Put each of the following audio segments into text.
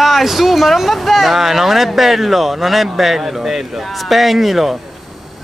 Dai, su, ma non va bene! Dai, non è bello, non è bello. È bello. Spegnilo.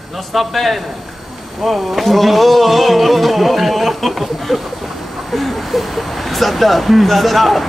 Non sta bene. Saddam, Saddam.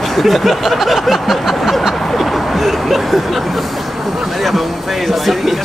Maria per un pelo, ma io mica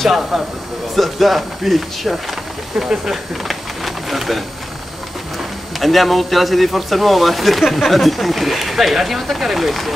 Saddam, piccia. Va bene. Andiamo tutti alla sede di Forza Nuova. Dai, lasciamo attaccare questo.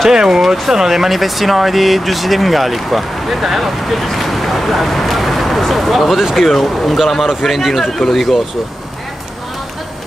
C'è un- ci sono dei manifestini di Giussi Dengali qua. Eh. Ma potete scrivere un un calamaro fiorentino su quello di coso?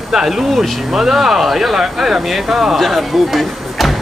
Dai, luci, ma dai, alla, è la mia età. Già, bubi.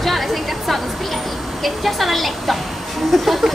Già, sei incazzato, sbrigati, che già sono a letto.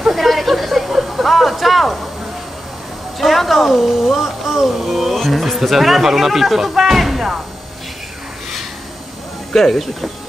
Avere tutto se... Oh, ciao! Ci vado! Sta sempre a fare una pippa. stupenda! Che è? Che è successo?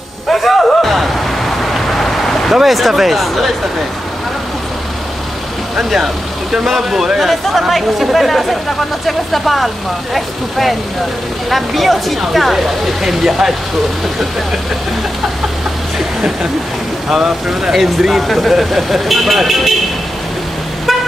Dov'è sta festa? Dov'è sta festa? Andiamo, cerchiamo la buona, Non è ragazzi. stata mai così bella la sera da quando c'è questa palma! È stupenda! La biocittà! È in viaggio. È in dritto.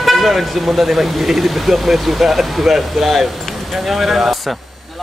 Prima non ci sono montate i maglieti per dormire sulla, sulla strada. Andiamo a Nella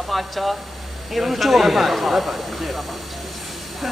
faccia? Il rugione!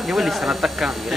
E quelli stanno attaccando.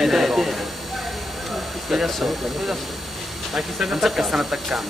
Ma chi stai Non so che stanno attaccando.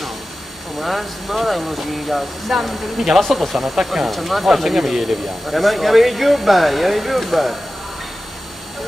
No. Ma ma dai uno si Mica là sotto stanno attaccando. Poi cerchiamo di leviamo. Chiamami i giubbani, chiamami i giubbani.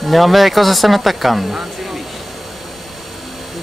Andiamo a vedere cosa stanno attaccando.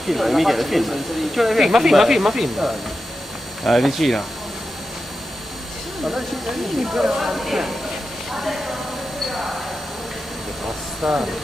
Filma, Michele, filma. Filma, filma, filma, filma. La vicina.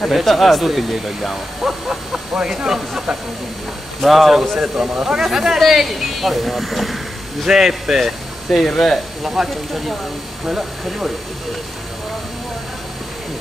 Aspetta, ah, tutti glieli togliamo. Bravo. Giuseppe. Sei il re.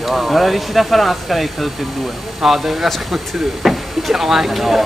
Non è riuscito a fare una scaletta tutti e due. No, deve nascondere due. Chiaro mai. No.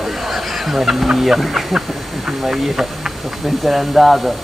Maria. Maria. Spencer è andato.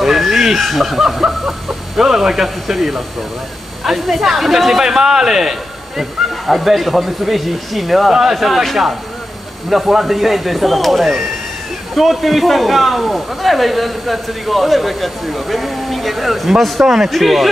Bellissimo. Guarda come cazzo c'è lì là sopra. Mica si fai male. Alberto, fammi su pesi vicino, va. Ah, si è attaccato. Una folata di vento è stata favorevole. Tutti vi staccamo. Ma dove vai il cazzo di cosa? Dov'è quel cazzo di quello Un bastone ci vuole.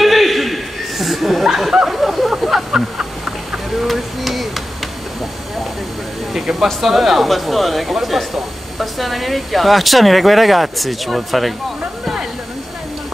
Che, che bastone è un bastone, che Ma c'è? bastone? Bastone della mia vecchia. Ma ci sono i- quei ragazzi ci può fare.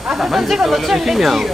Aspetta un secondo, c'è il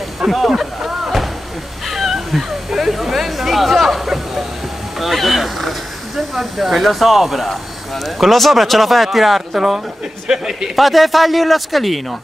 lettino! Aspetta! Sì, già! Quello sopra. Quello sopra ce la fai a tirartelo? Fate fargli lo scalino.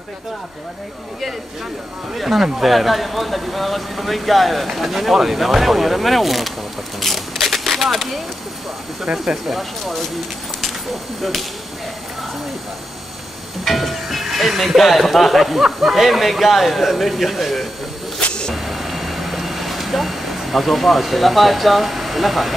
Non è vero. Ora dammene uno, dammene uno stanno attaccando. Aspetta, aspetta. Il MacGyver. È il MacGyver. La sua faccia. La faccia?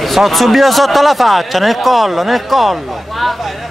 Sono subito sotto la faccia, nel collo, nel collo.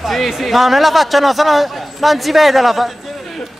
Sì, sì. No, nella faccia no, sennò non si vede la faccia.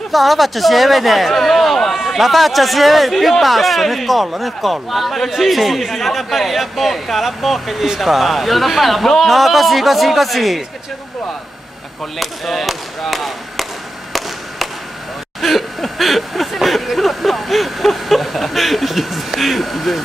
No, la faccia si deve vedere. La faccia si deve vedere più basso, nel collo, nel collo. Sì, Sì. sì. Tappare la bocca, la bocca gli la No, così, così, così. La colletta.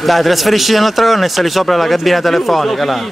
Dai, trasferisci un'altra corna e sali sopra la cabina telefonica, là.